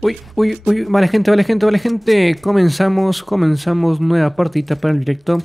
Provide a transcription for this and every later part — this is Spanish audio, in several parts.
Uy, uy, uy, vale gente, vale gente, vale gente. Comenzamos, comenzamos nueva partida para el directo.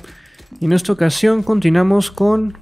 Y en esta ocasión continuamos con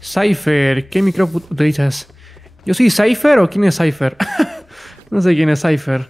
Cypher. ¿Qué micrófono utilizas? ¿Yo soy Cypher o quién es Cypher? no sé quién es Cypher.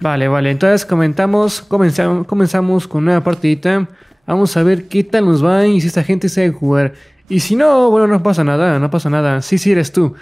Vale, vale, entonces comentamos, comenzamos, comenzamos con nueva partidita. Vamos a ver qué tal nos va y si esta gente sabe jugar. Y si no, bueno, no pasa nada, no pasa nada. Sí, sí, eres tú.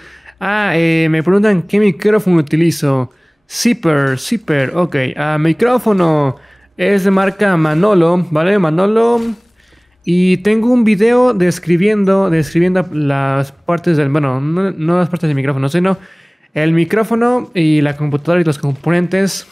Ah, eh, me preguntan qué micrófono utilizo. Zipper, Zipper, ok. Ah, micrófono es de marca Manolo, ¿vale? Manolo. Y tengo un video describiendo, describiendo las partes del, bueno, no, las partes del micrófono, sino el micrófono y la computadora y los componentes.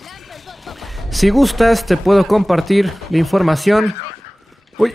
Si gustas, te puedo compartir la información. Uy,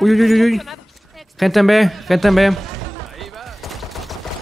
uy, uy, uy, uy. Gente en B, gente en B.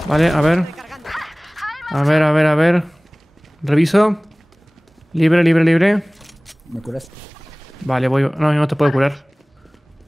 Vale, a ver. A ver, a ver, a ver. Reviso. Libre, libre, libre. ¿Me curas? Vale, voy. No, yo no te puedo curar.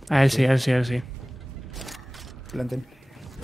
A él sí, a él sí, a él sí. Planten.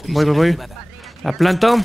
Voy, voy, voy. La planto.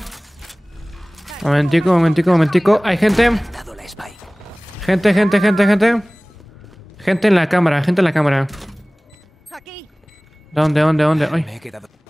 Momentico, momentico, momentico. Hay gente. Gente, gente, gente, gente. Gente en la cámara, gente en la cámara. ¿Dónde, dónde, dónde? Ay.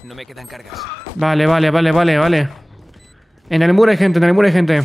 No me quedan cargas. Vale, vale, vale, vale, vale. En el muro hay gente, en el muro hay gente.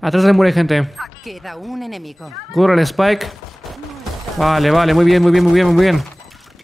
Atrás del muro hay gente. Queda un enemigo. Cura el spike. Vale, vale, muy bien, muy bien, muy bien, muy bien.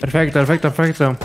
Perfecto, perfecto, perfecto.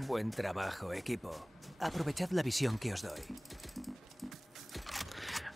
Buen trabajo, equipo. Aprovechad la visión que os doy.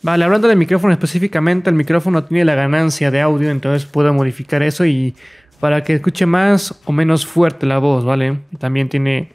Vale, hablando del micrófono específicamente, el micrófono tiene la ganancia de audio, entonces puedo modificar eso y para que escuche más o menos fuerte la voz, ¿vale? También tiene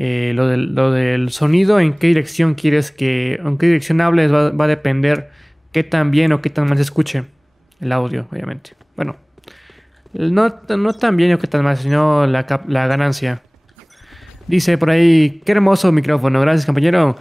eh, lo, del, lo, del, sonido, en qué dirección quieres que, en qué dirección hables, va, va, a depender qué tan bien o qué tan mal se escuche el audio, obviamente. Bueno, no, no tan bien o qué tan mal, sino la, la ganancia. Dice por ahí, qué hermoso micrófono, gracias compañero.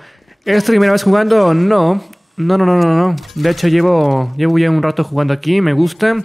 ¿Es tu primera vez jugando? No, no, no, no, no, no. De hecho llevo, llevo ya un rato jugando aquí, me gusta.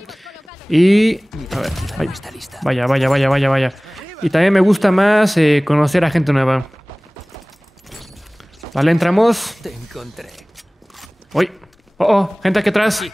Y... A ver, ay, vaya, vaya, vaya, vaya, vaya. Y también me gusta más eh, conocer a gente nueva. Vale, entramos. Te encontré. Uy. Oh, oh, gente aquí atrás.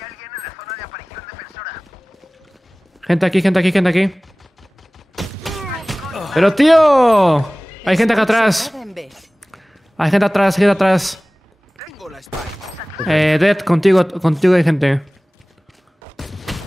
Gente aquí, gente aquí, gente aquí. Pero tío, hay gente acá atrás. Hay gente atrás, gente atrás. Eh, Dead, contigo, contigo hay gente.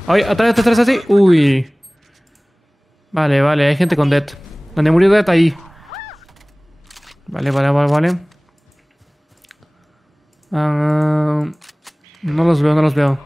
Ay, atrás, atrás, así. Uy. Vale, vale, hay gente con Dead. Donde murió Dead, ahí. Vale, vale, vale, vale. Uh, no los veo, no los veo.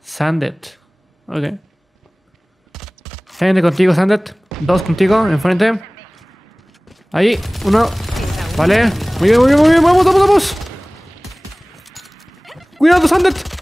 Sandet. Ok. Gente contigo, Sandet. Dos contigo, enfrente. Ahí, uno. Vale. Muy bien, muy bien, muy bien. Vamos, vamos, vamos. Cuidado, Sandet.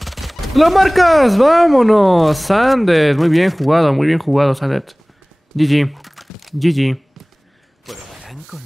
¡Lo marcas! ¡Vámonos! Sandet. Muy bien jugado, muy bien jugado, Sandet. GG. GG.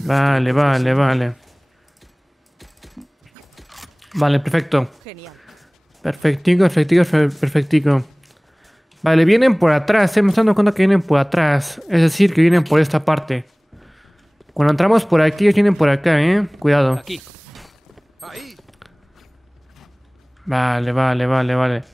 Vale, vale, vale. Vale, perfecto. Perfectico, perfectico, perfectico. Vale, vienen por atrás. ¿eh? Me estoy dando cuenta que vienen por atrás. Es decir, que vienen por esta parte. Cuando entramos por aquí, ellos vienen por acá, ¿eh? Cuidado. Aquí. Vale, vale, vale, vale.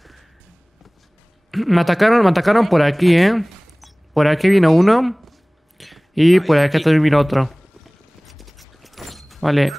Me atacaron, me atacaron por aquí, ¿eh? Por aquí vino uno. Y por acá también vino otro. Vale.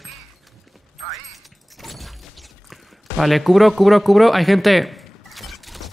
Vale, cubro, cubro, cubro. Hay gente.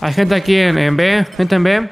Hay gente aquí en, en B. Gente en B.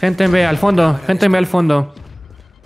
Gente en B, al fondo. Gente en B al fondo.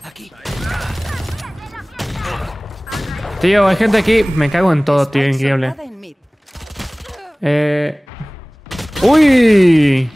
Aquí. Tío, hay gente aquí. Me cago en todo, tío. Increíble. Eh... ¡Uy!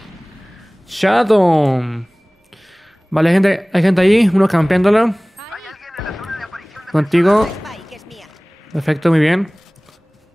Shadow. Vale, gente, hay gente ahí, uno campeándolo. Contigo. Perfecto, muy bien.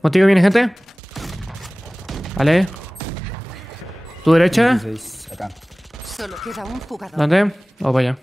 ¿Contigo viene gente? Vale. ¿Tu derecha? ¿Dónde? Oh, vaya.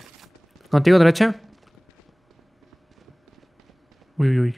¿Contigo derecha? Uy, uy, uy.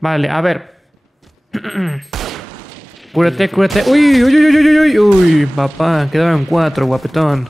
Vale, a ver. cúrate, cúrate. Uy, uy, uy, uy, uy, uy, uy. Papá, quedaban cuatro, guapetón.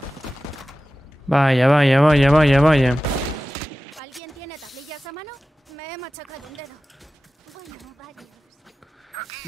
Vaya, vaya, vaya, vaya, vaya. ¿Alguien tiene tablillas a mano? Me he machacado un dedo.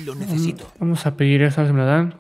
Lo necesito. Vamos a pedir eso, a ver si me la dan.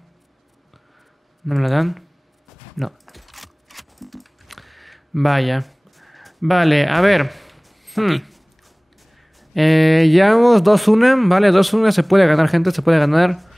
¿No me la dan? No. Vaya. Vale, a ver. Hmm. Eh, llevamos 2-1, ¿vale? 2-1 se puede ganar, gente, se puede ganar.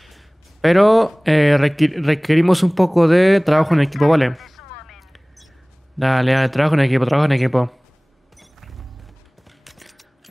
Pero eh, requerimos un poco de trabajo en equipo, ¿vale? Dale, dale, trabajo en equipo, trabajo en equipo.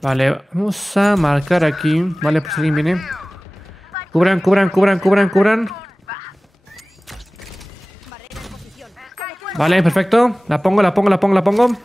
Vale, vamos a marcar aquí, ¿vale? Si alguien viene. Cubran, cubran, cubran, cubran, cubran. Vale, perfecto. La pongo, la pongo, la pongo, la pongo.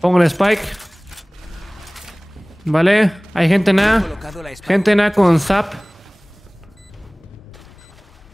Pongo el spike. Vale, hay gente na. Gente na con zap.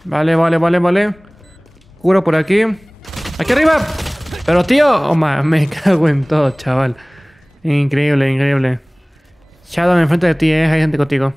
Vale, vale, vale, vale. Curo por aquí. ¡Aquí arriba! Pero tío, oh, me cago en todo, chaval. Increíble, increíble. Shadow enfrente de ti, eh. Hay gente contigo.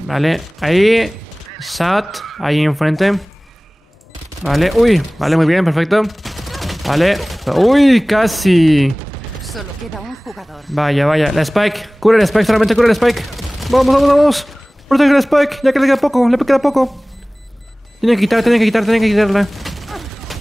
Vale, ahí. Sat, ahí enfrente. Vale, uy, vale, muy bien, perfecto. Vale, uy, casi. Solo queda un jugador. Vaya, vaya, la Spike. Cura el Spike, solamente cura el Spike. Vamos, vamos, vamos. Protege el Spike, ya que le queda poco, le queda poco. Tiene que quitar, tiene que quitar, tiene que quitarla.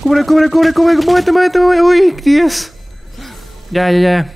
Cubre, cubre, cubre, cubre, muévete, muévete, muévete. Uy, 10. Ya, ya, ya.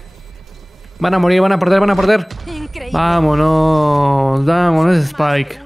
Van a morir, van a perder, van a perder. Increíble. Vámonos, vámonos, Spike.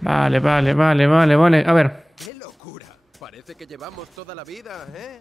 Vale, vale, vale, vale, vale. A ver. ¡Qué locura! Parece que llevamos toda la vida, ¿eh?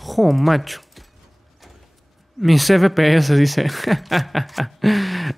Jo, macho. Mis FPS, dice.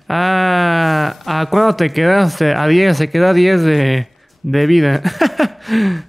ah, ¿A cuándo te quedaste? A 10, se queda 10 de, de vida.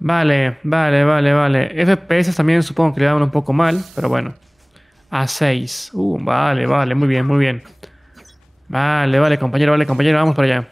vale, vale, vale, vale. FPS también supongo que le daban un poco mal, pero bueno. A 6. Uh, vale, vale, muy bien, muy bien. Vale, vale, compañero, vale, compañero, vamos para allá.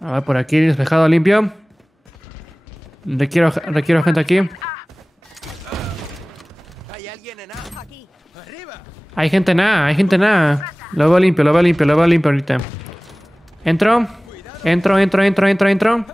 A ver, por aquí, despejado, limpio. Requiero, requiero gente aquí. ¿Hay alguien en A? Hay gente nada, hay gente nada. Lo veo limpio, lo veo limpio, lo veo limpio ahorita. Entro. Entro, entro, entro, entro, entro.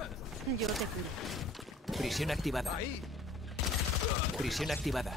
Prisión activada. Prisión activada.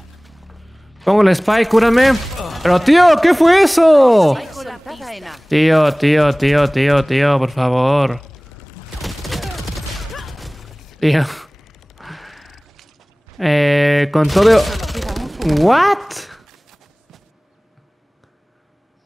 Pongo el spike, cúrame. Pero tío, ¿qué fue eso? En A. Tío, tío, tío, tío, tío, por favor. Tío. Eh, con todo... ¿What?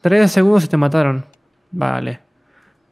Tres segundos y te mataron. Vale.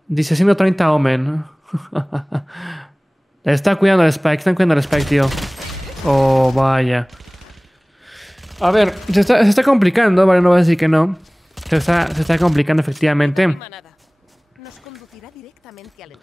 Dice 130 Omen. Está cuidando el Spike, están cuidando el Spike, tío. Oh, vaya. A ver, se está, se está complicando, vale, no voy a decir que no. Se está, se está complicando efectivamente. Nos conducirá directamente al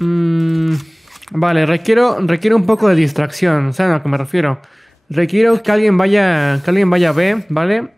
enemigo. Vale, requiero, requiero un poco de distracción, ¿saben a lo que me refiero? Requiero que alguien vaya, que alguien vaya a B, ¿vale?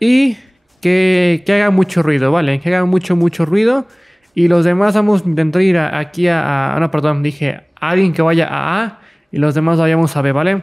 Y que, que haga mucho ruido, ¿vale? Que haga mucho, mucho ruido. Y los demás vamos a intentar ir a- aquí a, a- No, perdón, dije a alguien que vaya a A y los demás vayamos a B, ¿vale?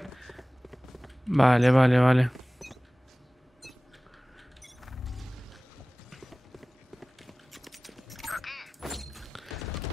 Vale, vale, vale.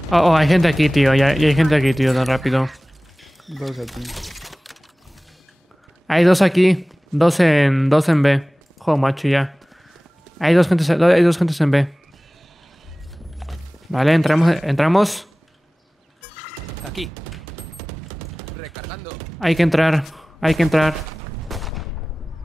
Oh, oh, hay gente aquí, tío. Ya, ya hay gente aquí, tío, tan rápido. Dos aquí. Hay dos aquí. Dos en, dos en B. Joder, macho, ya. Hay dos gentes, hay dos gentes en B. Vale, entramos, entramos. Aquí. Recargando. Hay que entrar. Hay que entrar.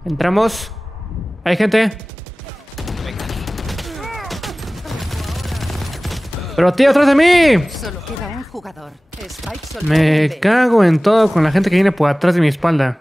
Entramos. Hay gente. Pero tío, atrás de mí. Solo queda un jugador. Spike Me cago en todo con la gente que viene por atrás de mi espalda.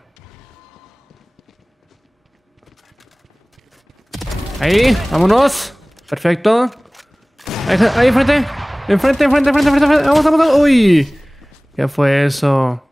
Ahí, vámonos. Perfecto. Ahí, ahí enfrente. Enfrente, enfrente, enfrente, enfrente, enfrente. Vamos, vamos, vamos. Uy. ¿Qué fue eso?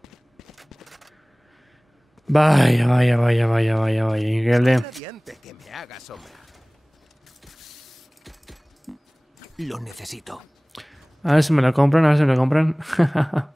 Vaya, vaya, vaya, vaya, vaya, vaya. Increíble. Lo necesito. A ver si me lo compran, a ver si me lo compran.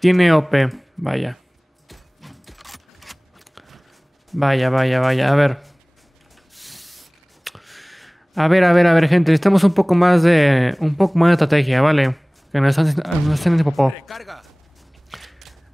Tiene OP. Vaya. Vaya, vaya, vaya. A ver. A ver, a ver, a ver, gente. Necesitamos un poco más de. Un poco más de estrategia, ¿vale? Que nos están, nos están popó.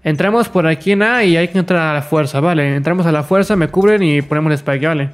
Entramos por aquí en A y hay que entrar a la fuerza, vale. Entramos a la fuerza, me cubren y ponemos el spike, vale.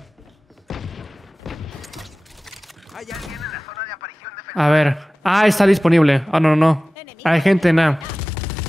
A ver. A está disponible. Ah, no, no, no. Hay gente en A.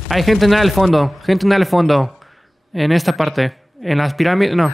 Hay gente en A al fondo. Gente en A al fondo. En esta parte. En las pirámides. No.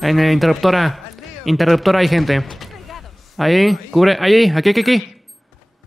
En el interruptor A. Interruptor hay gente. Ahí. Cubre. Ahí. Aquí, aquí, aquí.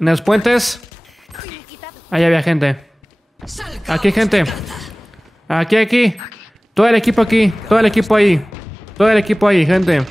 En los puentes. Ahí había gente. Aquí, gente. Aquí, aquí. Todo el equipo aquí. Todo el equipo ahí. Todo el equipo ahí, gente.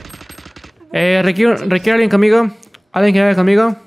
Eh, requiere, requiere alguien conmigo. Alguien que vaya conmigo.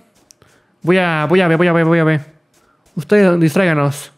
Voy a, voy a ver, voy a ver, voy a ver. Ustedes distráiganos.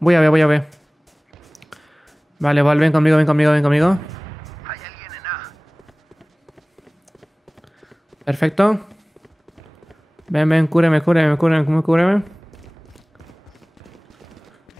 Voy a ver, voy a ver. Vale, vale, ven conmigo, ven conmigo, ven conmigo. Perfecto. Ven, ven, cúreme, cúreme, cúreme, cúreme.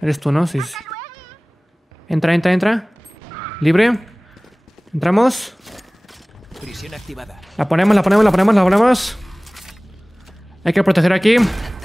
Eres tú, ¿no? Sí. Entra, entra, entra. Libre. Entramos. Prisión activada. La ponemos, la ponemos, la ponemos, la ponemos. Hay que proteger aquí.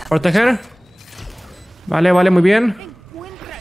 Proteger. Vale, vale, muy bien.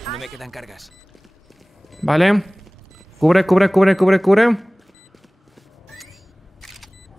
No me quedan cargas. Vale. Cubre, cubre, cubre, cubre, cubre.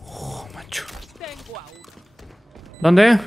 Oh, macho. ¿Dónde?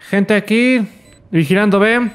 Gente aquí. Vigilando B.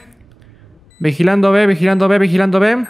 Vigilando B, vigilando B, vigilando B.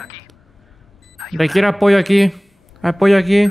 Requiere apoyo aquí. Apoyo aquí.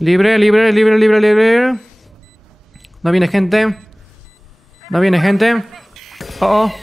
Libre, libre, libre, libre, libre. No viene gente. No viene gente. Oh, oh.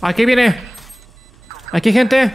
Aquí viene. Aquí gente.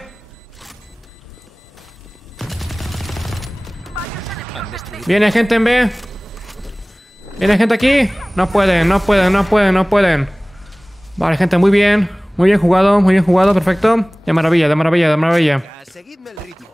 Viene gente en B. Viene gente aquí. No pueden, no pueden, no pueden, no pueden. Vale, gente, muy bien. Muy bien jugado, muy bien jugado, perfecto. De maravilla, de maravilla, de maravilla. Ya, seguidme el ritmo.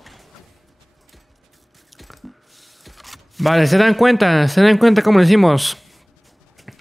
Vale, se dan cuenta, se dan cuenta cómo decimos.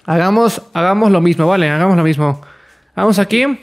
Hagamos, hagamos lo mismo, vale, hagamos lo mismo. Vamos aquí.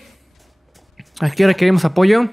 Aquí requerimos apoyo.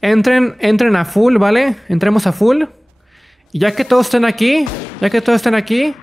Entren, entren a full, ¿vale? Entremos a full. Y ya que todos estén aquí, ya que todos estén aquí,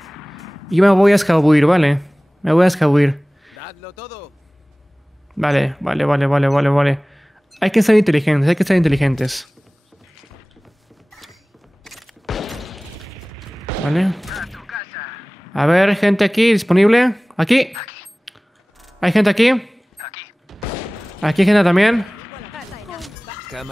yo me voy a escabuir, ¿vale? Me voy a escabuir. Dadlo todo. Vale, vale, vale, vale, vale, vale. Hay que ser inteligentes, hay que ser inteligentes. Vale. A ver, gente aquí disponible. Aquí. Hay gente aquí. Aquí hay gente también.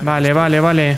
Vale, vale, vale.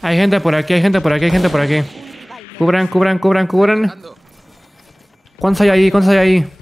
Hay gente por aquí, hay gente por aquí, hay gente por aquí. Cubran, cubran, cubran, cubran. ¿Cuántos hay ahí? ¿Cuántos hay ahí?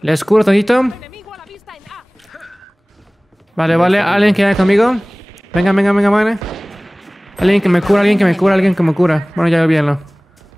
Les cubro tantito. Vale, vale. ¿Alguien que vaya conmigo? Venga, venga, venga, vale. Alguien que me cura, alguien que me cura, alguien que me cura. Bueno, ya bien lo.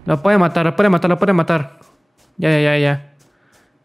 Lo puede matar, lo puede matar, lo puede matar. Ya, ya, ya, ya.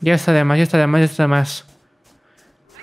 Ya está de más, ya está de más, ya está de más.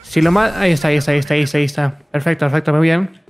Si lo mata... Ahí está, ahí está, ahí está, ahí está, ahí está. Perfecto, perfecto, muy bien.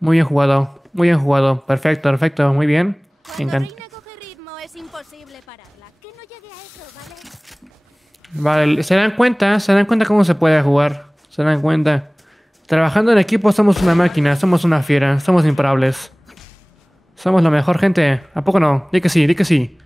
Muy bien jugado, muy bien jugado. Perfecto, perfecto, muy bien. Me encanta. Vale, se dan cuenta, se dan cuenta cómo se puede jugar. Se dan cuenta. Trabajando en equipo somos una máquina, somos una fiera, somos imparables. Somos la mejor gente. ¿A poco no? Di que sí, di que sí.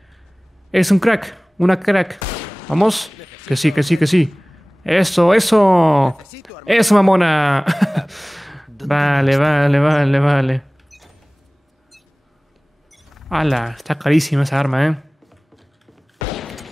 Es un crack, una crack. Vamos. Que sí, que sí, que sí. Eso, eso. Eso, mamona. vale, vale, vale, vale. Ala, está carísima esa arma, eh.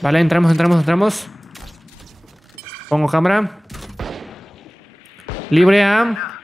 Vale, entramos, entramos, entramos. Pongo cámara. Libre A.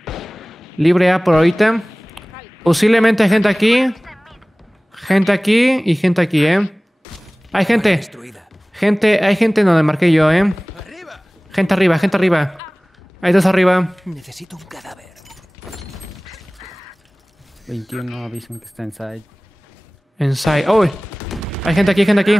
Libre A por ahorita. Posiblemente hay gente aquí. Gente aquí y gente aquí, ¿eh? Hay gente. Gente, hay gente donde marqué yo, ¿eh? Gente arriba, gente arriba. Hay dos arriba. Necesito un cadáver. 21 avisan que está inside. Inside. ¡Uy! Hay gente aquí, gente aquí.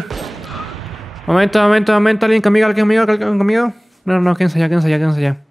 Momento, momento, momento. ¿Alguien conmigo? ¿Alguien conmigo? ¿Alguien conmigo? No, no, quédense allá, quédense allá, quédense allá.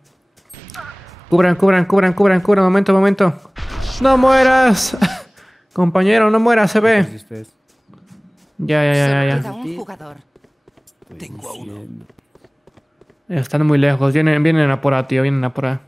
Cubran, cubran, cubran, cubran, cubran. Momento, momento. ¡No mueras! Compañero, no mueras, se ve. Ya, ya, ya, ya, ya. Queda un jugador. Tengo a uno. Están muy lejos. Vienen, vienen a por A, tío. Vienen a por A.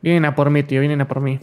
Vienen a por mí, tío. Vienen a por mí.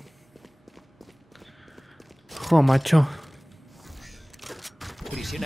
Jo, macho.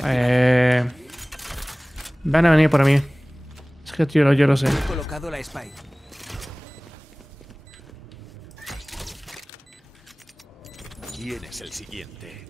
Eh, van a venir por mí. Es que lo- yo lo sé. He colocado la spike. ¿Quién es el siguiente?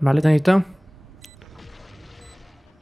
Vale, tantito.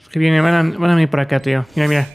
Es que viene, van a, van a venir por acá, tío. Mira, mira.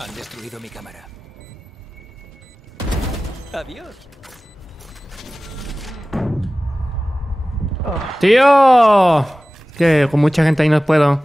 Han destruido mi cámara. Adiós. ¡Tío! Que con mucha gente ahí no puedo.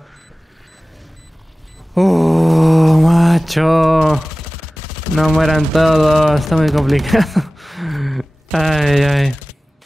¡Uh, macho! No mueran todos. Está muy complicado. Ay, ay.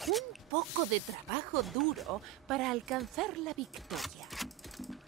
Un poco de trabajo duro para alcanzar la victoria.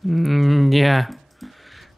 Mm, ya.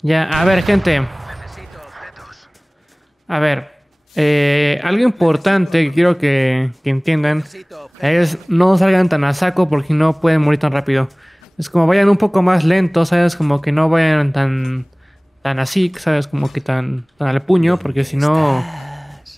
Ya, a ver, gente. A ver. eh, algo importante que quiero que, que entiendan es no salgan tan a saco porque no pueden morir tan rápido. Es como vayan un poco más lentos, ¿sabes? Como que no vayan tan tan así, ¿sabes? Como que tan, tan al puño porque si no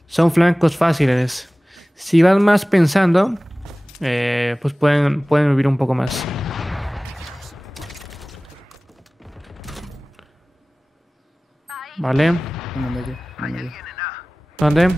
son flancos fáciles. Si van más pensando, eh, pues pueden, pueden vivir un poco más. Vale. ¿Dónde?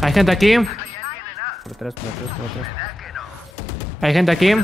Hay gente aquí. Por atrás, por atrás, por atrás. Hay gente aquí.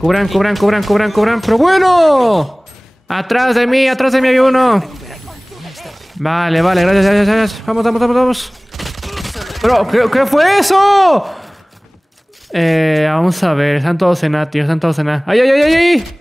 Cubran, cubran, cubran, cubran, cubran. ¡Pero bueno! Atrás de mí, atrás de mí hay uno. Vale, vale, gracias, gracias, gracias. Vamos, vamos, vamos, vamos. Pero, ¿qué, qué fue eso? Eh, vamos a ver. Están todos en A, tío. Están todos en A. ¡Ay, ay, ay, ay, ay!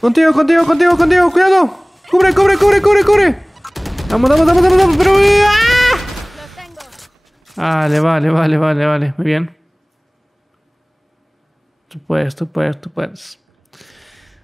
Contigo, contigo, contigo, contigo. Cuidado. Cubre, cubre, cubre, cubre, cubre. Vamos, vamos, vamos, vamos, vamos. Pero, ¡ah! Vale, vale, vale, vale, vale. Muy bien. Tú puedes, tú puedes, tú puedes.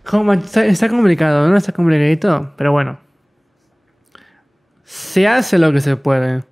Está, está complicado, ¿no? Está complicadito, pero bueno. Se hace lo que se puede.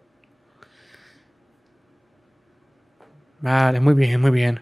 Vale, muy bien, muy bien.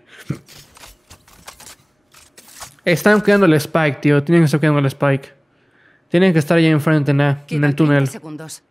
Están cuidando el Spike, tío. Tienen que estar cuidando el Spike. Tienen que estar ahí enfrente, na, en el túnel. 30 segundos.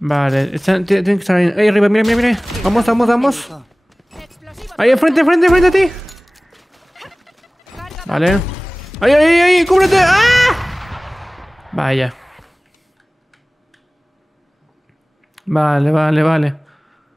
Vale, están- tienen que estar ahí. Ahí arriba, mira, mira, mira. Vamos, vamos, vamos. Ahí enfrente, enfrente, enfrente a ti. Vale. ¡Ay, ay, ay! ¡Cúbrete! ¡Ah! Vaya. Vale, vale, vale.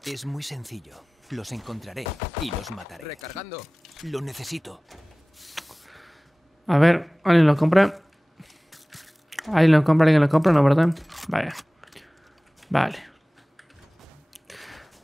Es muy sencillo. Los encontraré y los mataré. Recargando. Lo necesito. A ver, ¿alguien lo compra? ¿Alguien lo compra? ¿Alguien lo compra? No, ¿verdad? Vaya. Vale.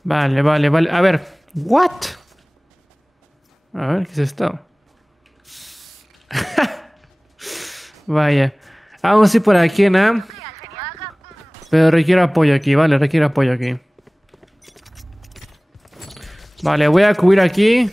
Vale, vale, vale. A ver. ¿What? A ver, ¿qué es esto? Vaya. Vamos a ir por aquí, ¿no? Pero requiero apoyo aquí, vale, requiero apoyo aquí. Vale, voy a cubrir aquí.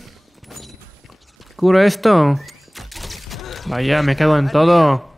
Cubro esto. Vaya, me cago en todo.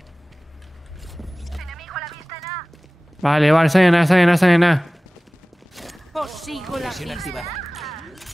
Vale, vale, está en A, está en A, está en A.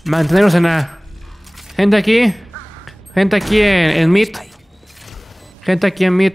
Manteneros en A. Gente aquí. Gente aquí en, en mid. Gente aquí en mid.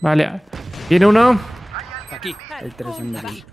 Vale. Viene uno. Aquí. En medio.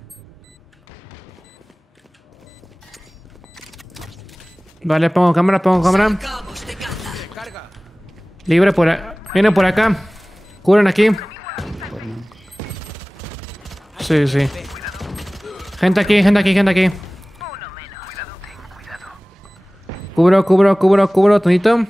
Vale, pongo cámara, pongo cámara. Libre por a- Viene por acá. Curan aquí. Sí, sí. Gente aquí, gente aquí, gente aquí. Cubro, cubro, cubro, cubro, tonito.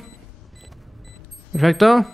Perfecto.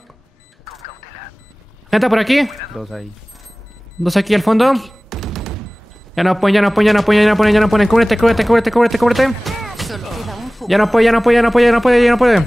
Gente por aquí. Dos ahí. Dos aquí al fondo. Ya no ponen, ya no ponen, ya no ponen, ya no ponen, ya no ponen. Cúbrete, cúbrete, cúbrete, cúbrete, cúbrete. Ya no puede, ya no puede, ya no puede, ya no puede, ya no puede.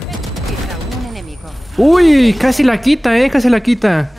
Uy, casi la quita, eh, casi la quita.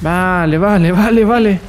Vale, vale, vale, vale.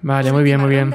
Vale, muy bien, muy bien.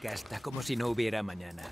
Gasta como si no hubiera mañana.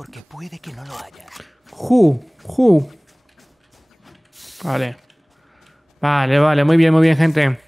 Porque puede que no lo haya. Ju, ju. Vale. Vale, vale, muy bien, muy bien, gente.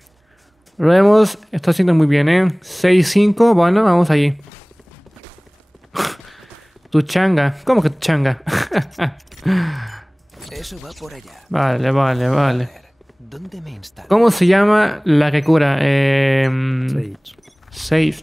Lo hemos, está haciendo muy bien, eh. 6-5, bueno, vamos allí. tu changa. ¿Cómo que tu changa? Eso va por allá. vale, vale, vale. ¿Cómo se llama la que cura? Eh, Sage. Sage.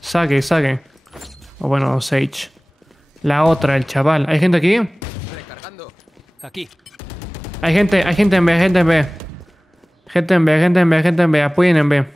Sage, Sage. O bueno, Sage. La otra, el chaval. ¿Hay gente aquí? Recargando. Aquí. Hay gente, hay gente en B, gente en B. Gente en B, gente en B, gente en B. Apoyen en B.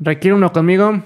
Requiere uno conmigo.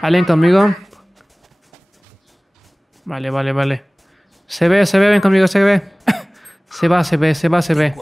Alguien conmigo. Vale, vale, vale. Se ve, se ve, ven conmigo, se ve. se va, se ve, se va, se ve.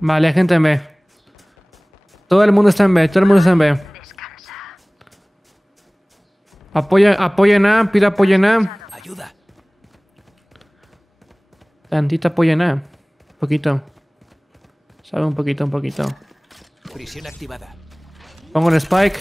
Vale, hay gente en B. Todo el mundo está en B, todo el mundo está en B. Apoya, apoyen A, pida apoyo en A. Ayuda. Tantito apoyo en A. Un poquito. Sabe un poquito, un poquito. Prisión activada. Pongo el spike.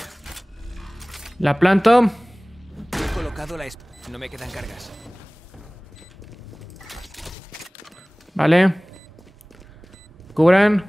La planto. He colocado la... No me quedan cargas. Vale. Cubran.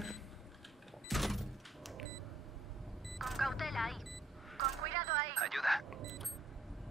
Con cautela ahí. Con cuidado ahí. Ayuda.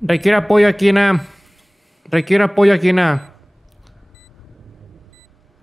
Requiere apoyo aquí en A. Requiere apoyo aquí en A.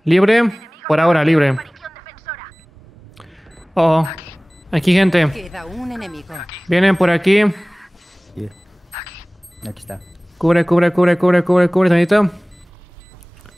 ¿Libre? Por ahora, libre. Oh. Aquí gente. Vienen por aquí. Aquí está. Cubre, cubre, cubre, cubre, cubre, cubre, tantito.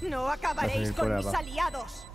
No acabaréis Por con mis abajo. aliados.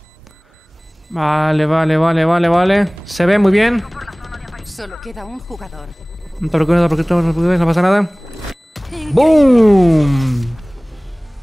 Vale, vale, vale, vale, vale. Se ve muy bien. Solo queda un jugador. No te preocupes, no te preocupes, no te preocupes, no pasa nada. ¡Boom!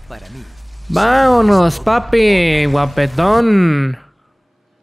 Para mí. Vámonos, papi. Guapetón.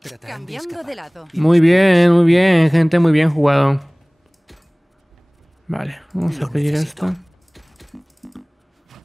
De Cambiando escapar. de lado. Muy bien, muy bien, gente, muy bien jugado. Vale, vamos a pedir necesito. esto.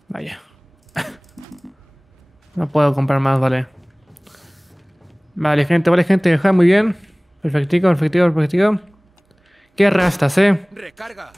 Vaya. No puedo comprar más, vale. Vale, gente, vale, gente, deja muy bien. Perfectico, perfectico, perfectico. Qué rastas, eh. Recarga.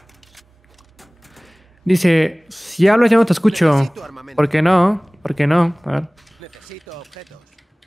Dice, si hablas ya no te escucho. ¿Por qué no? ¿Por qué no? A ver. Necesito objetos.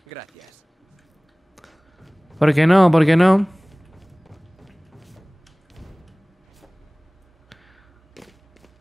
Gracias. ¿Por qué no? ¿Por qué no?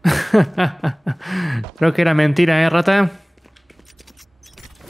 Creo que era mentira, ¿eh, rata?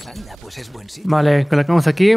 Anda, pues es buen sitio. Vale, colocamos aquí.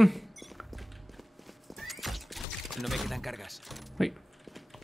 No me quedan cargas. Uy,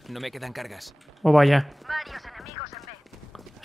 No me quedan cargas. oh, vaya. Varios enemigos en B.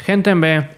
Gente en B.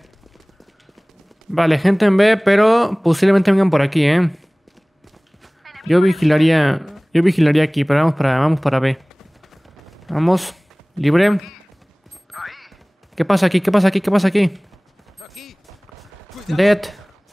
Vale, gente en B, pero posiblemente vengan por aquí, ¿eh? Yo vigilaría... Yo vigilaría aquí, pero vamos para, vamos para B. Vamos. Libre. ¿Qué pasa aquí? ¿Qué pasa aquí? ¿Qué pasa aquí? Dead.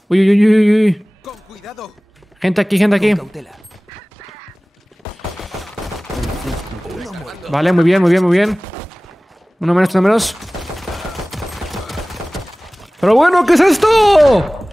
Uy, uy, uy, uy, uy. Gente aquí, gente aquí. Vale, muy bien, muy bien, muy bien. Uno menos, uno menos. Pero bueno, ¿qué es esto?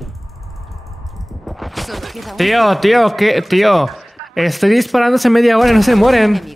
Tío, tío, ¿qué? Tío. Estoy disparando hace media hora y no se mueren.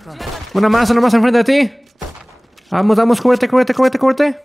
Una más, una más enfrente de ti. Vamos, vamos, cúbrete, cúbrete, cúbrete, cúbrete.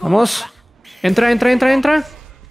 Vamos. Entra, entra, entra, entra.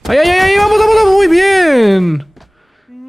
¡Ay, ay, ay! ay! ¡Vamos, vamos! ¡Muy bien!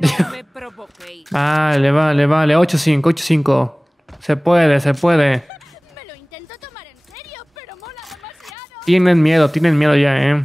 Provoquéis. Vale, vale, vale. 8-5, 8-5. Se puede, se puede. Me lo intento tomar en serio, pero mola demasiado. Tienen miedo, tienen miedo ya, eh.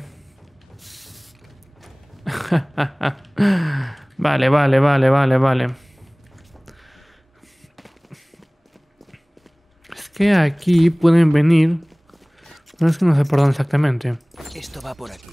vale, vale, vale, vale, vale. Es que aquí pueden venir. No es que no sé por dónde exactamente. Esto va por aquí.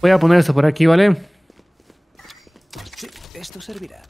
Voy a poner esto por aquí, ¿vale? Sí, esto servirá.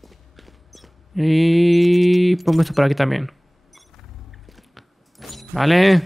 Y pongo esto por aquí también. Vale.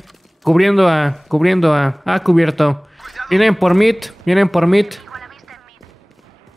Cubriendo a. Cubriendo a. Ah, cubierto. Vienen por mid. Vienen por mid.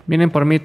Vienen por mid.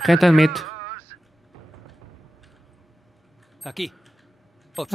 Gente en mid. Aquí.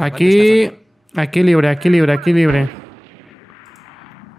Aquí. Aquí libre, aquí libre, aquí libre.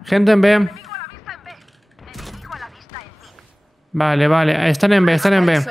Gente en B. Vale, vale. Están en B, están en B.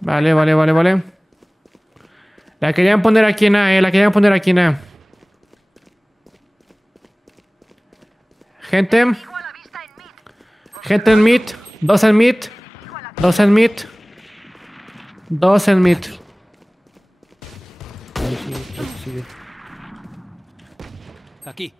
Vale, vale, vale, vale. La querían poner aquí en A, eh. La querían poner aquí en A. Gente. Gente en mid. Dos en mid. Dos en mid. Dos en mid. Aquí.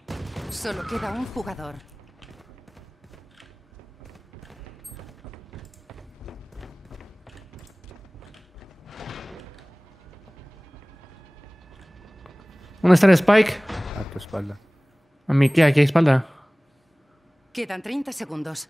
Solo queda un jugador. ¿Dónde está el Spike? A tu espalda. A mí, ¿qué? Aquí hay espalda. Quedan 30 segundos.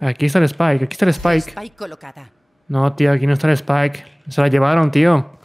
Aquí está el Spike, aquí está el Spike. Spike colocada. No, tío, aquí no está el Spike. Se la llevaron, tío.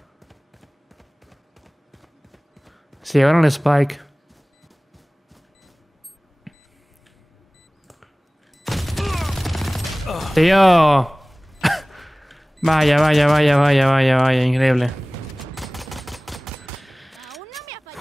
Se llevaron el Spike. Tío. Vaya, vaya, vaya, vaya, vaya, vaya, increíble.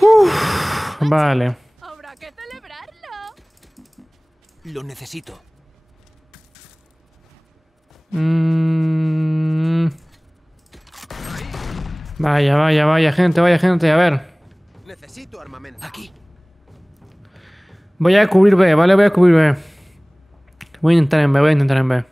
Fallado. Vale. Habrá que celebrarlo. Lo necesito. Mm. Vaya, vaya, vaya, gente, vaya, gente. A ver. Necesito armamento. Aquí. Voy a cubrir B, vale, voy a cubrir B. Voy a intentar en B, voy a intentar en B.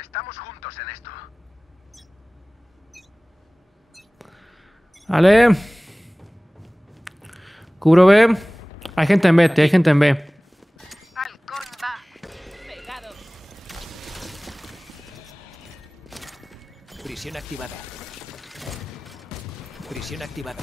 Estamos juntos en esto. Vale. Cubro B. Hay gente en B, tío, hay gente en B. Prisión activada. Prisión activada.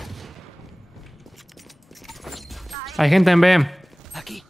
Hay gente en B. Aquí.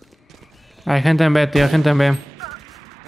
Hay gente en B, tío, hay gente en B.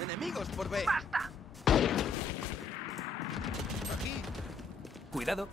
Enemigos por B. Aquí. Cuidado.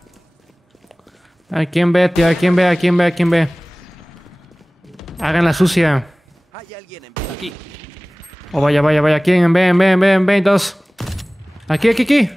Aquí en B, tío, aquí en B, aquí en B, aquí en B. Hagan la sucia. Hay alguien en B. Aquí. Oh, vaya, vaya, vaya. Aquí en B, en B, en B, en B, dos. Aquí, aquí, aquí.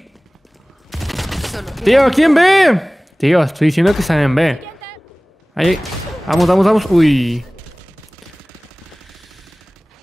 Solo Tío, en B. Tío, estoy diciendo que están en B. Ahí. Vamos, vamos, vamos. Uy.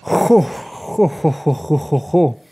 Jo, jo, jo, jo, jo, jo, jo.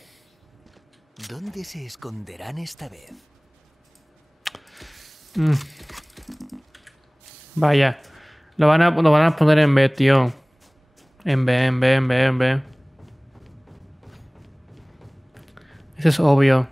¿Dónde se esconderán esta vez? Vaya. Lo van, a, lo van a poner en B, tío. En B, en B, en B, en B. Eso es obvio.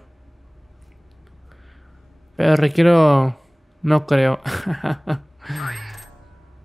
Pero requiero... No creo.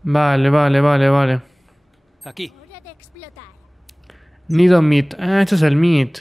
vale, vale, vale, vale. Aquí. Nido meat. Ah, esto es el meat.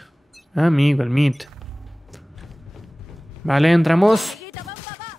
Ah, amigo, el meat. Vale, entramos. Amiguito, va, va, va.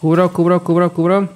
Cubro, cubro, cubro, cubro.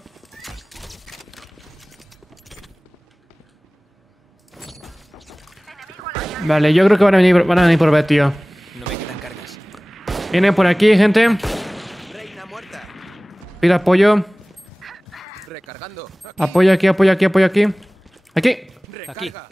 Vale, yo creo que van a venir, van a venir por B, tío. No me quedan cargas. Vienen por aquí, gente. Reina muerta. Pide apoyo. Recargando. Apoyo aquí, apoyo aquí, apoyo aquí. Aquí. Recarga.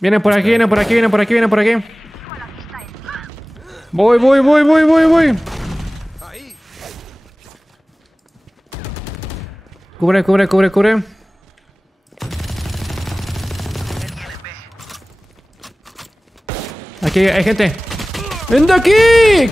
Vienen por aquí, vienen por aquí, vienen por aquí, vienen por aquí. Voy, voy, voy, voy, voy, voy. Cubre, cubre, cubre, cubre. Aquí hay gente. ¡Ven de aquí!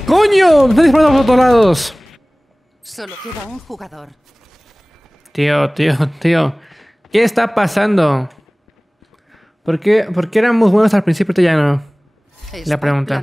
¡Coño! Me están disparando por todos lados. Solo queda un jugador. Tío, tío, tío. ¿Qué está pasando? ¿Por qué, por qué éramos buenos al principio y ya no? Spike pregunta.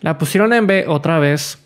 La pusieron en B otra vez.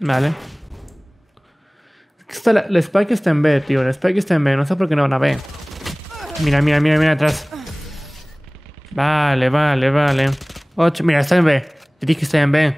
Vale. Está la, la Spike está en B, tío. La Spike está en B. No sé por qué no van a B. Mira, mira, mira, mira atrás. Vale, vale, vale. Ocho. Mira, está en B. Te dije que está en B.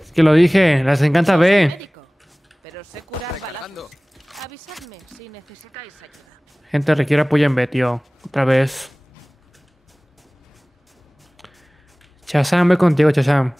Es que lo dije. Les encanta B. Gente requiere apoyo en B, tío. Otra vez. Chazam, ve contigo, Chazam.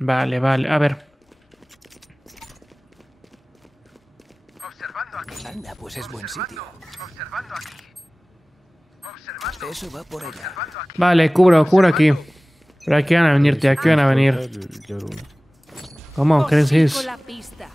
Vale, vale. A ver. Anda, pues es buen sitio. Eso va por allá. Vale, cubro, cubro aquí. Pero aquí van a venir, tío. Aquí van a venir. ¿Cómo? Pista.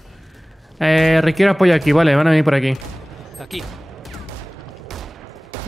Eh, requiero apoyo aquí, vale. Van a venir por aquí. Aquí.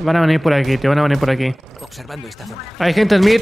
Van a venir por aquí, tío. Van a venir por aquí. Observando esta zona. Hay gente en mid.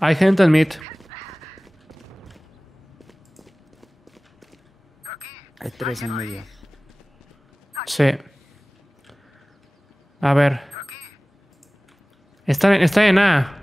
Hay gente en mid. Hay tres en medio. Sí. A ver. Está, está en A.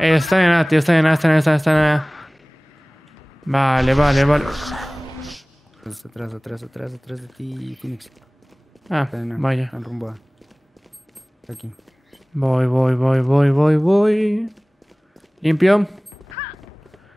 Está en A, tío. Está en A, está en A, está en A, está en A. Vale, vale, vale. Atrás, atrás, atrás, atrás, atrás de ti, Phoenix. Ah, Está en A, vaya. En rumbo a. Aquí. Voy, voy, voy, voy, voy, voy. Limpio.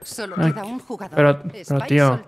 Solo queda un jugador. pero- pero, tío.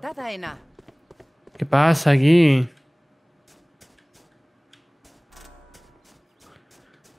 ¿Qué pasa aquí?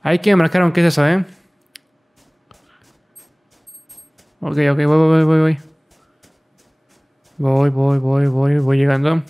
Hay que marcaron qué es eso, ¿eh? Ok, ok, voy, voy, voy, voy, voy. Voy, voy, voy, voy, voy llegando.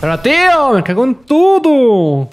Pero tío, me cago en todo.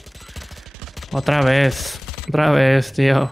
Otra vez, otra vez, tío.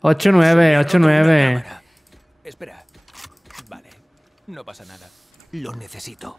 8-9, 8-9. Cámara. Espera. Vale. No pasa nada. Lo necesito.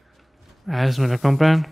A ver si me lo compran.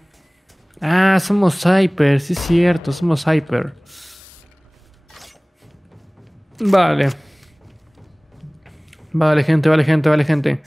Ah, somos Hyper, sí es cierto, somos Hyper. Vale. Vale, gente, vale, gente, vale, gente.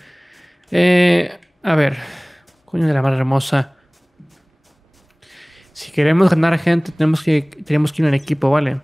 Eh, a ver. Coño de la madre hermosa. Si queremos ganar gente, tenemos que, tenemos que ir en equipo, ¿vale?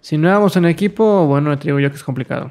Si no vamos en equipo, bueno, te digo yo que es complicado.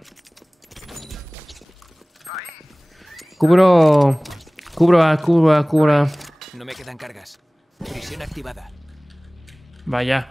Cubro. Cubro A, cubro A, cubro A. No me quedan cargas. Prisión activada. Vaya.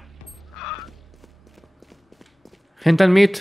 Gente en mid.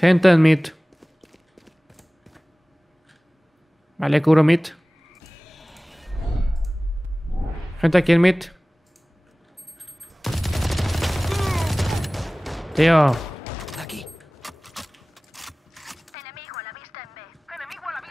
Gente en mid. Vale, cubro mid. Gente aquí en mid. Tío. Aquí.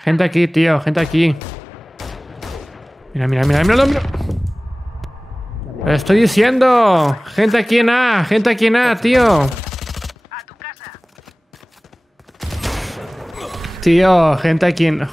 Gente aquí, tío. Gente aquí. Mira, mira, mira, mira, mira. Lo estoy diciendo. Gente aquí en A. Gente aquí en A, tío. Tío, gente aquí en...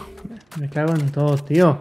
Me cago en todo, tío.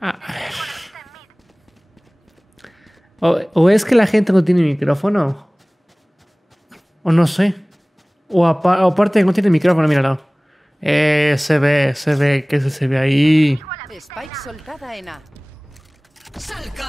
A ver. O, o es que la gente no tiene micrófono. O no sé. O, apa- o aparte no tiene micrófono, míralo. Eh, se ve, se ve, que se, se ve ahí. Spike soltada en A.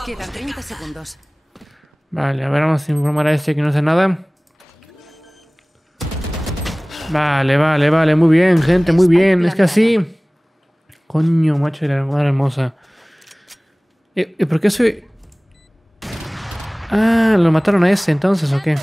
Quedan 30 segundos. Vale, a ver, vamos a informar a este que no hace nada. Vale, vale, vale, muy bien, gente, muy bien. Es que así. Coño, macho de la madre hermosa. ¿Y, y por qué soy.? Ah, lo mataron a ese entonces, ¿o qué?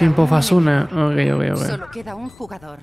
Un pofasuna. Ok, ok, ok. Solo queda un jugador.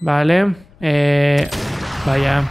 Vale. Eh, vaya.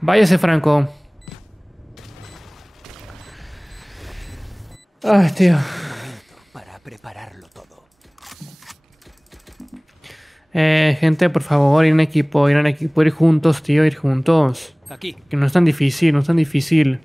Váyase, Franco. Ay, tío. Para prepararlo todo. Eh, gente, por favor, ir en equipo, ir en equipo, ir juntos, tío, ir juntos. Aquí. Que no es tan difícil, no es tan difícil.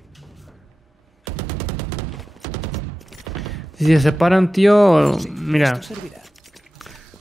Si se separan, tío, mira,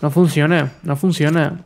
no funciona, no funciona.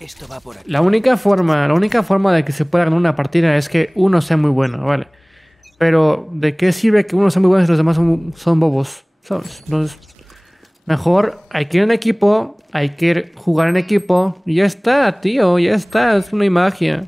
Esto va por aquí. La única forma, la única forma de que se pueda ganar una partida es que uno sea muy bueno, ¿vale? Pero, ¿de qué sirve que uno sea muy bueno si los demás son, son bobos? ¿Sabes? Entonces, mejor hay que ir en equipo, hay que ir jugar en equipo, y ya está, tío, ya está, es una magia.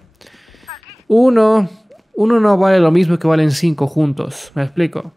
Uno, uno no vale lo mismo que valen cinco juntos, ¿me explico?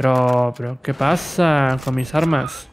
Pero, pero, ¿qué pasa con mis armas?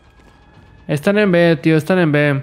Están en B, tío, están en B.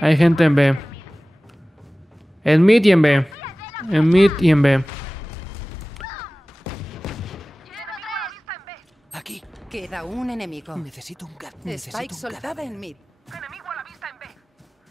Hay gente en B. En mid y en B. En mid y en B. Aquí. Queda un enemigo. Necesito un gat. Necesito Spike un soltada cadáver. en mid.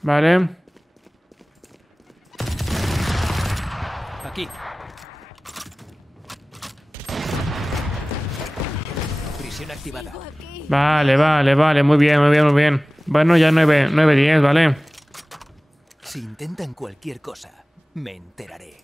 Vale. Aquí. Activada. Vale, vale, vale. Muy bien, muy bien, muy bien. Bueno, ya 9, 9 10, ¿vale? Si intentan cualquier cosa, me enteraré.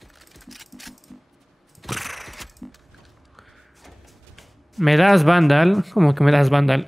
¿Me das Vandal? ¿Cómo que me das Vandal?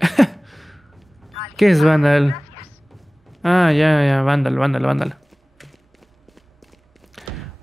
¿Qué es Vandal? Ah, ya, ya, Vandal, Vandal, Vandal.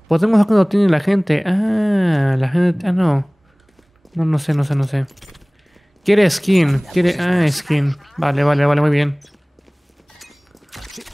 Podemos ver cuando tiene la gente. Ah, la gente. Ah, no. No, no sé, no sé, no sé. Quiere skin. Quiere. Ah, skin. Vale, vale, vale, muy bien.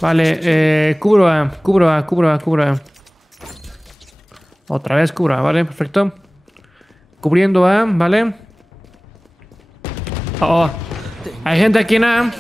Vale, eh, cubro A, cubro A, cubro A, cubro A. Otra vez cubro A, vale, perfecto. Cubriendo A, vale. Oh, oh. Hay gente aquí en A.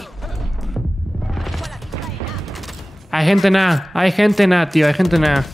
Hay gente en A, hay gente en A, tío, hay gente en A.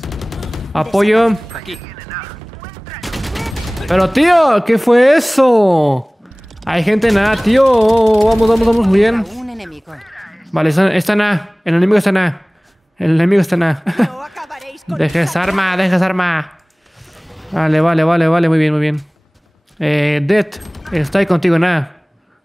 Apoyo. Pero tío, ¿qué fue eso? Hay gente en A, tío. Vamos, vamos, vamos, muy bien. Un enemigo. Vale, está, está en A. El enemigo está en A. El enemigo está en A. Deja esa arma, deja esa arma. Vale, vale, vale, vale, muy bien, muy bien. Eh, Dead, está ahí contigo, nada.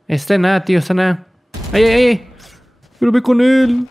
Está en nada, tío, está en nada. ¡Ay, ay, ay! Pero ve con él.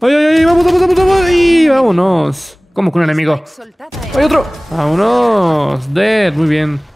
¡Ay, ay, ay! ¡Vamos, vamos, vamos, vamos! ¡Y vámonos! ¿Cómo con un enemigo? Soltada ¡Hay en otro! ¡Vámonos! Dead, muy bien.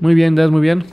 Muy bien, Dead, muy bien.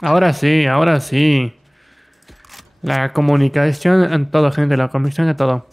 Ahora sí, ahora sí. La comunicación en todo, gente, la comunicación en todo.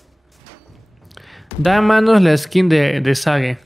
Da manos la skin de, de Sage.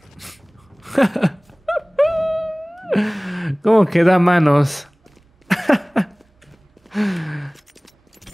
¿Cómo que da manos?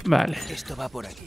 vale, Esto va por aquí.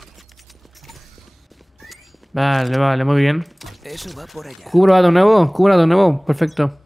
vale, vale, muy bien. Eso va por allá. Cubro A de nuevo, cubro A de nuevo, perfecto.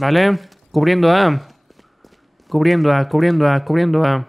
Vale, cubriendo A. Cubriendo A, cubriendo A, cubriendo A.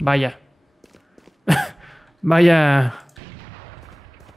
Vaya. Vaya.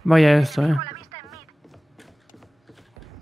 Vaya esto, eh.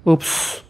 Ups.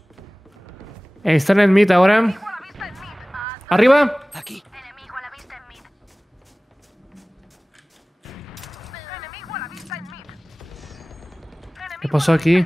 Están en mid ahora. Arriba. ¿Qué pasó aquí?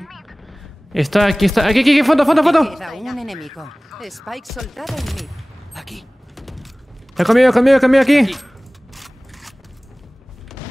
Está aquí, está. Aquí, aquí, aquí, un enemigo. Spike en mid. Aquí. Está conmigo, conmigo, conmigo aquí.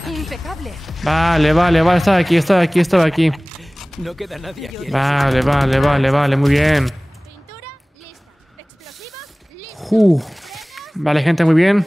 Impecable. Vale, vale, vale. Estaba aquí, estaba aquí, estaba aquí. No queda nadie aquí. Vale, vale, vale, vale. Muy bien. Uh. Vale, gente, muy bien.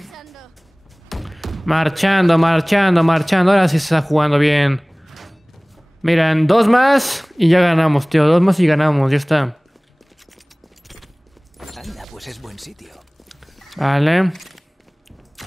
Marchando, marchando, marchando. Ahora sí se está jugando bien. Miren, dos más y ya ganamos, tío. Dos más y ganamos, ya está. Anda, pues es buen sitio. Vale.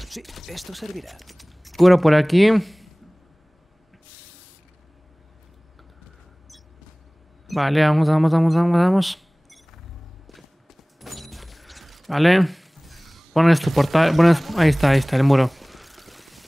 Sí, esto servirá. Curo por aquí. Vale, vamos, vamos, vamos, vamos, vamos. Vale. Pones tu portal. Pones... Ahí está, ahí está, el muro.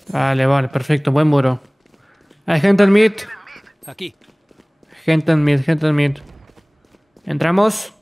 Vale, vale, perfecto, buen muro. Hay gente en mid. Aquí. Gente en mid, gente en mid. Entramos.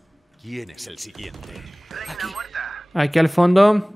¿Quién es el siguiente? Aquí. Aquí al fondo.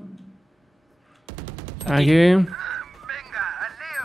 Aquí.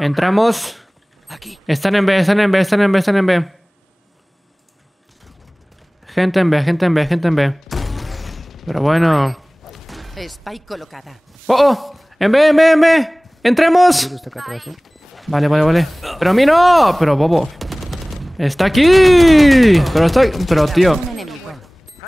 Entramos. Aquí. Están en B, están en B, están en B, están en B. Gente en B, gente en B, gente en B. Pero bueno. Spike colocada. ¡Oh, oh! ¡En B, en B, en B! ¡Entremos! Vale, vale, vale. ¡Pero a mí no! ¡Pero bobo! ¡Está aquí! Pero está... Pero tío.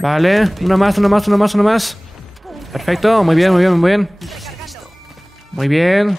Vale. Uno más, uno más, uno más, uno más. Perfecto. Muy bien, muy bien, muy bien. Muy bien.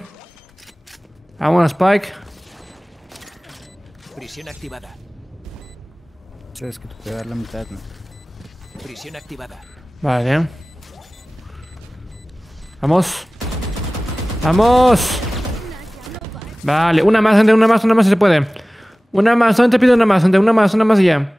Vámonos, Spike. Prisión activada. Sabes que te puede dar la mitad, ¿no? Prisión activada. Vale. Vamos. Vamos. Vale, una más, gente, una más, una más si se puede. Una más, solamente pido una más, una más, una más y ya.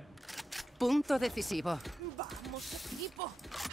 Punto decisivo. Vamos, equipo.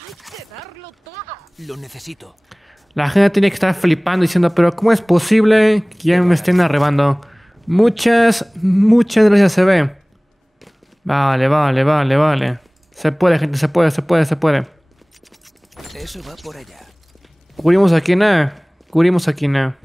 Hay que darlo todo. Lo necesito. La gente tiene que estar flipando diciendo, pero ¿cómo es posible que ya me estén arrebando? Muchas, muchas gracias se ve. Vale, vale, vale, vale. Se puede, gente, se puede, se puede, se puede. Eso va por allá. Cubrimos aquí nada. Cubrimos aquí nada.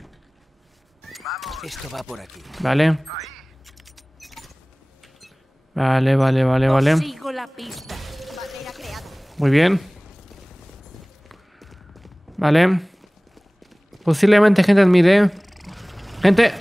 Esto va por aquí. Vale. Vale, vale, vale, vale. Muy bien. Vale. Posiblemente gente admire. Gente.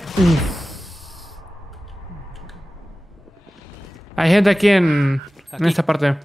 Hay gente aquí en, en esta parte.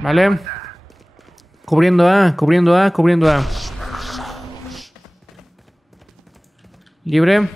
Vale. Cubriendo A, cubriendo A, cubriendo A. Libre.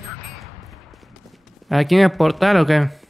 ¿Aquí en el portal o qué?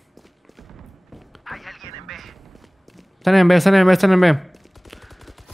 Están en B, están en B, están en B.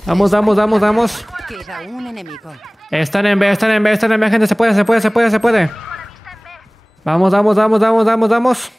Vamos, vamos, vamos, vamos. Queda un enemigo. Están en B, están en B, están en B, gente. Se puede, se puede, se puede, se puede. Vamos, vamos, vamos, vamos, vamos, vamos.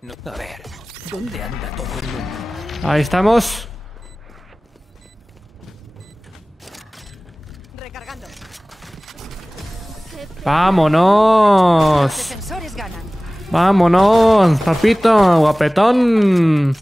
No, a ver. ¿Dónde anda todo el mundo? Ahí estamos. Recargando. Los ¡Vámonos! defensores ganan. ¡Vámonos, papito, guapetón!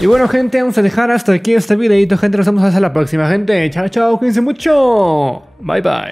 Y bueno, gente, vamos a dejar hasta aquí este videito, gente. Nos vemos hasta la próxima, gente. Chao, chao, cuídense mucho. Bye, bye.